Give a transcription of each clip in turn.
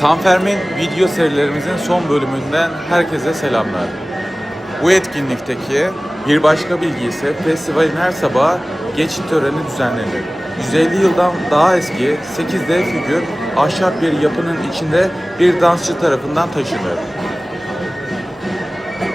San Fermin video serilerimizin son bölümünden herkese selamlar. Bu etkinlikteki bir başka bilgi ise festivalin her sabahı geçit töreni düzenlenir. 150 yıldan daha eski 8D figür ahşap bir yapının içinde bir dansçı tarafından taşınır.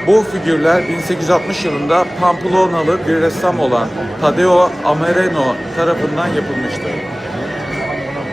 Bu figürler 1860 yılında Pamplonalı bir ressam olan Tadeo Amereno tarafından yapılmıştır.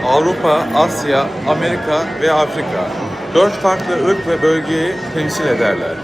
Avrupa, Asya, Amerika ve Afrika dört farklı ırk ve bölgeyi temsil ederler.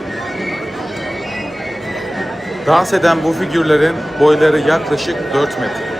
Dans eden bu figürlerin boyları yaklaşık 4 metredir.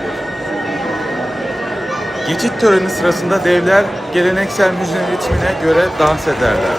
Geçit töreni sırasında devler geleneksel müziğin ritmine göre dans ederler.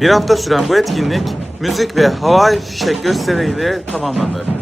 Bir hafta süren bu etkinlik müzik ve havai fişek gösterileri tamamlanır.